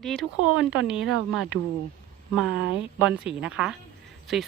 วัสดีทุกคนตอนนี้เรามาดูไม้บอนสีนะคะ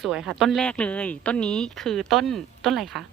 สวยๆค่ะ ต้นแรกเลย ต้นนี้คือต้นต้นอะไรคะ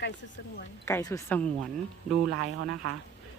ไก่สุดสงวนไก่สุดสงวนดูลายเขานะคะ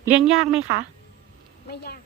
เลี้ยงยากไหมคะ ไม่ยาก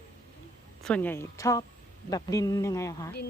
ส่วนใหญ่ชอบแบบดินยังไงอะคะดิน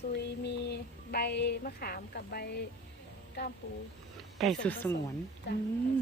ซุยๆมีใบมะขามกับใบก้ามปู ไก่สุดสงวนจ้ะอืม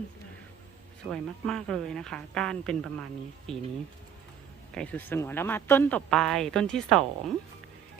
สวยมากๆเลยนะคะ ก้านเป็นประมาณนี้สีนี้ ไก่สุดสงวนแล้วมาต้นต่อไปต้นที่สอง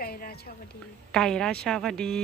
ไก่ราชาวดี ไก่ราชาวดี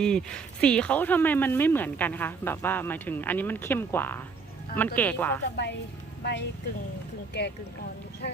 สีเขาทำไมมันไม่เหมือนกันคะแบบว่าหมายถึงอันนี้มันเข้มกว่าอ่ามันแก่กว่าตันี้เขจะใบใบกึ่งกึ่งแก่กึ่งอ่อนถ้า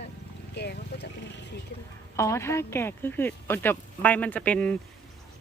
แก่เขาก็จะเป็นสีขึ้นอ๋อถ้าแก่ก็คือโอ้แต่ใบมันจะเป็น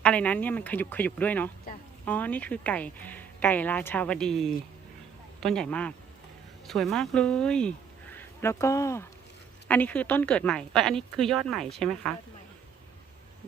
อะไรนะเนี่ยมันขยุกขยุกด้วยเนาะจ้ะอ๋อนี่คือไก่ไก่ราชาวดี ต้นใหญ่มาก สวยมากเลย แล้วก็ อันนี้คือต้นเกิดใหม่เอยอันนี้คือยอดใหม่ใช่ไหมคะ ยอดใหม่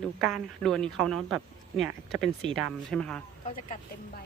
ดูก้านดูอันนี้เขาเนาะแบบเนี่ยจะเป็นสีดำใช่ไหมคะเขาจะกัดเต็มใบ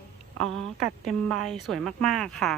อ๋อ กัดเต็มใบสวยมากๆค่ะ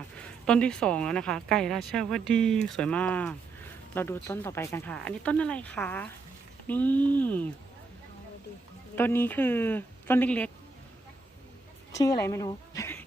ต้นที่สองแล้วนะคะ ไก่ราชาวดีสวยมาก เราดูต้นต่อไปกันค่ะ อันนี้ต้นอะไรคะ นี่เอาดีต้นนี้คือต้นเล็กๆ ชื่ออะไรไม่รู้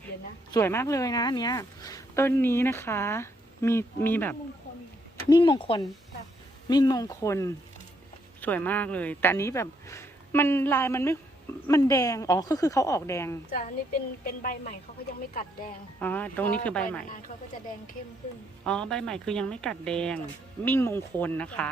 เดี๋ยวนะสวยมากเลยนะอันเนี้ย ต้นนี้นะคะ มีมีแบบมงคลมิ่งมงคลค่ะ มิ่งมงคลสวยมากเลย แต่อันนี้แบบมันลายมันไม่มันแดงอ๋อก็คือเขาออกแดงจ้ะนี่เป็นเป็นใบใหม่เขาก็ยังไม่กัดแดงอ๋อตรงนี้คือใบใหม่พปล่ยนานเขาก็จะแดงเข้มขึ้นอ๋อใบใหม่คือยังไม่กัดแดง มิ่งมงคลนะคะ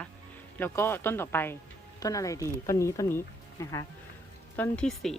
แล้วก็ต้นต่อไปต้นอะไรดี ต้นนี้ต้นนี้นะคะ ต้นที่สี่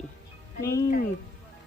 อันนี่นี้ไก่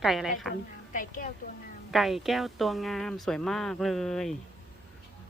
ไก่อะไรคะไก่แก้วตัวงามไก่แก้วตัวงามสวยมากเลย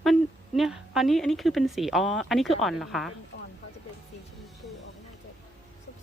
มัน เนี่ยอันนี้อันนี้คือเป็นสีอ๋ออันนี้คืออ่อนเหรอคะเป็นอ่อนเขาจะเป็นสีชมพูออกน่าจะ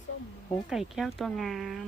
ส้มโหไก่แก้วตัวงาม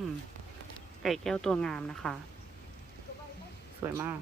ไก่แก้วตัวงามนะคะ สวยมาก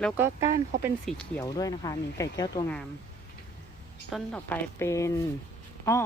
แล้วก็ก้านเขาเป็นสีเขียวด้วยนะคะนี่ไก่แก้วตัวงาม ต้นต่อไปเป็นอ๋อ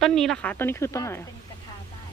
ต้นนี้ล่ะคะต้นนี้คือๆต้นอะไราจะเป็นกระทาใต้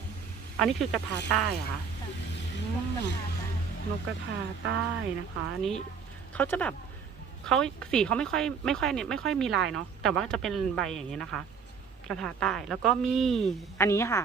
อันนี้คือกระทาใต้เหรอะคะค่ะอืพวกกระมทาใต้นกกระทาใต้นะคะ อันนี้เขาจะแบบ เขาสีเขาไม่ค่อยไม่ค่อยเนี่ยไม่ค่อยมีลายเนาะแต่ว่าจะเป็นใบอย่างนี้นะคะกระทาใต้แล้วก็มีอันนี้ค่ะ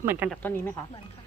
เหมือนกันกับต้นนี้ไหมคะเหมือนค่ะ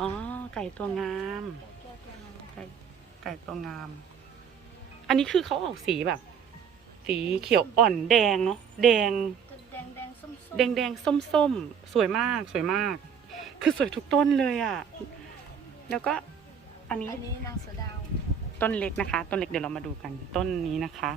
อ๋อไก่ตัวงามไก่แก้วตัวงามไก่ไก่ตัวงาม อันนี้คือเขาออกสีแบบ สีเขียวอ่อนแดงเนาะแดงจะแดงแดงส้มๆแดงแดงส้มส้มๆสวยมากสวยมาก คือสวยทุกต้นเลยอะ่ะ แล้วก็อันนี้อันนี้นางเสือดาว ต้นเล็กนะคะ ต้นเล็กเดี๋ยวเรามาดูกัน ต้นนี้นะคะ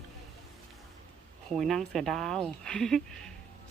โหยนางเสือดาว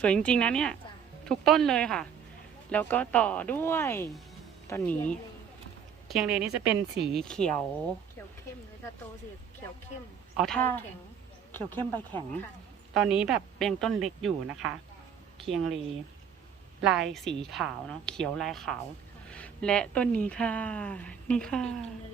สวยจริง ๆ นะเนี่ยจ้ะทุกต้นเลยค่ะ แล้วก็ต่อด้วยต้นนี้เขียวเคียงเรนี่จะเป็นสีเขียว เขียวเข้มเลยถ้าโตสีเขียวเข้มอ๋อถ้าใบแข็ง เขียวเข้มใบแข็ง ค่ะ ตอนนี้แบบยังต้นเล็กอยู่นะคะ เคียงเรลายสีขาวเนาะเขียวลายขาว และต้นนี้ค่ะ นี่ค่ะปีกินนา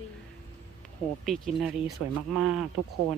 รีโหปีกินนารีสวยมากๆ ทุกคน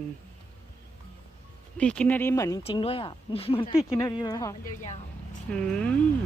ปีกินนารีเหมือนจริง ๆ ด้วยอะ เหมือนปีกินนารีเลยค่ะ มันยาวอืม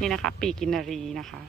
นี่นะคะ ปีกินนารีนะคะ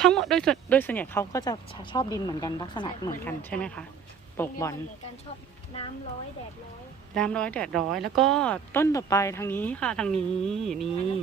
ทั้งหมดโดยส่วนโดยส่วนใหญ่เขาก็จะชอบดินเหมือนกันลักษณะเหมือนกันใช่ไหมคะๆปลูกบอลเหมือนกันชอบน้ำร้อยแดดร้อยน้ำร้อยแดดร้อย แล้วก็ต้นต่อไปทางนี้ค่ะทางนี้นี่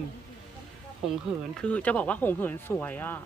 หงเหินคือจะบอกว่าหงเหินสวยอะ่ะ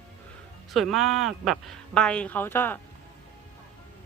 สวยมากแบบใบเขาจะ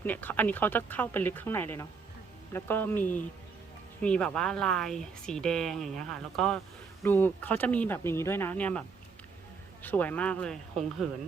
เนี่ยเขาอันนี้เขาจะเข้าไปลึกข้างในเลยเนาะแล้วก็มีมีแบบว่าลายสีแดงอย่างเงี้ยค่ะ แล้วก็ดูเขาจะมีแบบอย่างนี้ด้วยนะ เนี่ยแบบ สวยมากเลยหงเหิน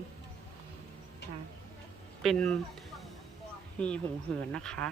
นะเป็นมีหงเหินนะคะ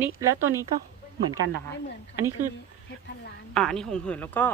นี่แล้วตัวนี้ก็เหมือนกันเหรอคะไม่เหมือนค่ะอันนี้คือเพชรพันล้านอ่าอันนี้หงเหินแล้วก็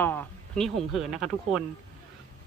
อ๋ออันนี้หงเหินนะคะ ทุกคน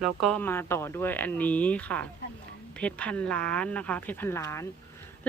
แล้วก็มาต่อด้วยอันนี้ค่ะเพชรพันล้านเพชรพันล้านนะคะ เพชรพันล้าน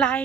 ลาย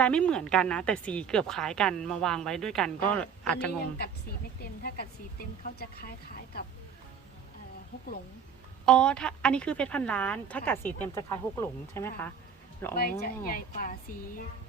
ลายไม่เหมือนกันนะ แต่สีเกือบคล้ายกันมาวางไว้ด้วยกันก็อาจจะงนนี้งยักัดสีไม่เต็ม ถ้ากัดสีเต็มเขาจะคล้ายๆกับเอ่อฮกหลงอ๋อถ้าอันนี้คือเพชรพันล้าน ถ้ากัดสีเต็มจะคล้ายฮกหลงใช่ไหมคะอ๋อใบจะใหญ่กว่าสี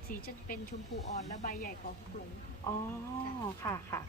สีจะเป็นชมพูอ่อนแล้วใบใหญ่กว่าฮกหลงอ๋อค่ะค่ะ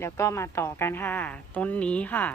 แล้วก็มาต่อกันค่ะ ต้นนี้ค่ะ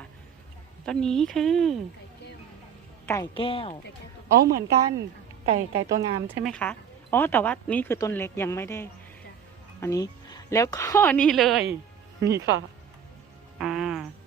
ต้นนี้คือ ไก่แก้วไก่แก้วไก่แก้วตัวอ๋อ เหมือนกัน ไก่ไก่ตัวงามใช่ไหมคะ อ๋อ แต่ว่านี่คือต้นเล็กยังไม่ได้ อันนี้ แล้วก็นี่เลย นี่ค่ะ อ่า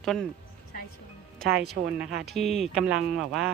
ต้นชายชน ชายชนนะคะ ที่กำลังแบบว่า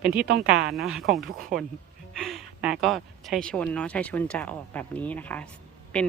เป็นที่ต้องการนะของทุกคน นะ ก็ชายชนเนาะ ชายชนจะออกแบบนี้นะคะ เป็น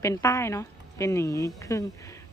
เป็นป้ายเนาะ เป็นอย่างนี้ครึ่ง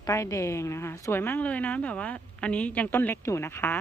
ป้ายแดงนะคะ สวยมากเลยนะ แบบว่า อันนี้ยังต้นเล็กอยู่นะคะ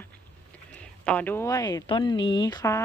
ต่อด้วยต้นนี้ค่ะ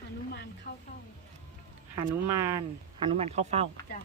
หนุมานเข้าเฝ้าหานุมานหานุมานเข้าเฝ้าจ้ะ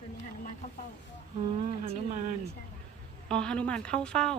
ตัวนี้หนุมานเข้าเฝ้าอ๋อหานุมานใช่อ๋อหานุมานเข้าเฝ้า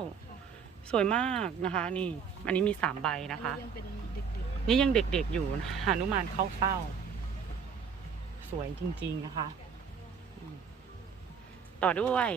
สวยมากนะคะ นี่ อันนี้มีสามใบอันนะคะนี้ยังเป็นเด็กนี่ยังเด็กๆอยู่หานุมานเข้าเฝ้า สวยจริงๆนะคะอืมต่อด้วย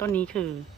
ต้นนี้คือๆไก่ราชาดี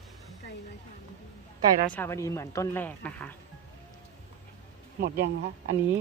ไก่ราชาวดีเหมือนต้นแรกนะคะ หมดยังคะอันนี้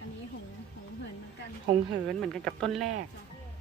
อันนี้หงหงเหินเหมือนกันหงเหินเหมือนกันกับต้นแรก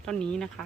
ต้นนี้นะคะ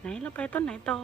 ไหนเราไปต้นไหนต่อ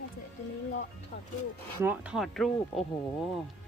น่าจะตัวนี้เงาะถอดลูกเงาะถอดรูป โอ้โห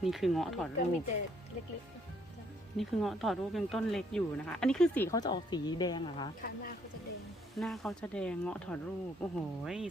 นี่คือเงาะถอดก็รูมีปแต่เล็กๆจ้ะนี่คือเงาะถอดรูปยังต้นเล็กอยู่นะคะ อันนี้คือสีเขาจะออกสีแดงเหรอคะข้างหน้าเขาจะแดงหน้าเขาจะแดงเงาะถอดรูป โอ้โห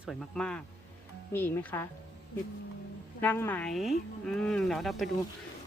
สวยมากๆ มีอีกไหมคะมีอืม นางไหม อืม เดี๋ยวเราไปดู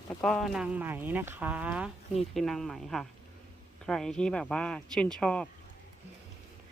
แล้วก็นางไหมนะคะ นี่คือนางไหมค่ะ ใครที่แบบว่าชื่นชอบ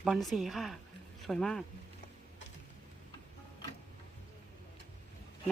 บอลสีค่ะ สวยมาก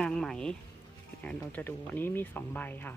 นางไหมเนี่ยเราจะดูอันนี้มีสองใบค่ะ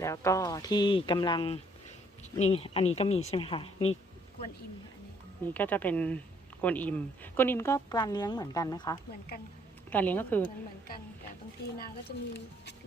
แล้วก็ที่กำลัง นี่ อันนี้ก็มีใช่ไหมคะ นี่กวนอิมอันนี้นี่ก็จะเป็นกวนอิม กวนอิมก็การเลี้ยงเหมือนกันไหมคะ เหมือนกันค่ะการเลี้ยงก็คือ เหมือนเหมือนกันแต่บาง ทีนางก็จะมี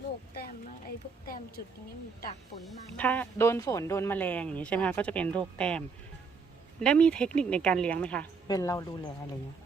โรคแต้มบ้างไอ้พวกแต้มจุดอย่างเงี้ยมีตากฝนมาบ้งถ้าโดนฝนโดนแมลงอย่างนี้ใช่ไหมคะก็จะเป็นโรคแต้ม แล้วมีเทคนิคในการเลี้ยงไหมคะเวลาเราดูแลอะไรเงี้ย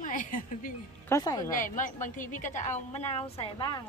ไม่พี่ก็ใส่ส่วนแบใหญ่บ ไม่บางทีพี่ก็จะเอามะนาวใส่บ้าง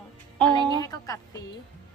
อ๋ออะไรเงี้ยให้เขากัดสี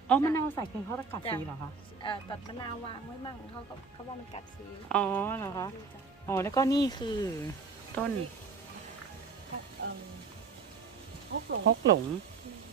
อ๋อมะนาวใส่คือเขาจะกัดสีเหรอคะเอ่อตัดมะนาววางไว้มั่งเขาก็เขาว่ามันกัดสีอ๋อเหรอคะอ๋อแล้วก็นี่คือต้นเอ่อ ฮกหลงฮกหลง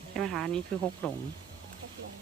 ใช่ไหมคะอันนี่คือฮกหลงฮกหลง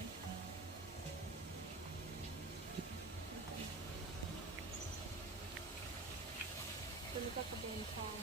ตัวนี้ก็กระเบนทอง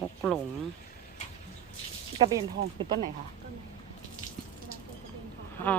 ฮกหลง กระเบนทองคือต้นไหนคะต้นไหนกระเบนทองอ๋อ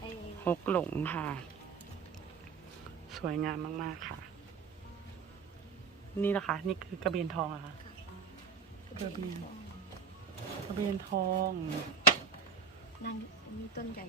ไอ้ฮกหลงค่ะ สวยงามมากๆค่ะ นี่นะคะ นี่คือกระเบนทองเหรอะคะ กระเบน กระเบนทองนั่งมีต้นใหญ่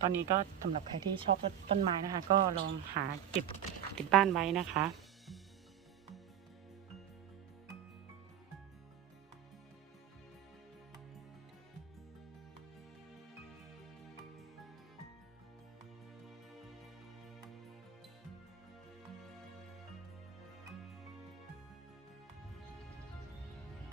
ตอนนี้ก็สำหรับใครที่ชอบต้นไม้นะคะ ก็ลองหาเก็บติดบ้านไว้นะคะ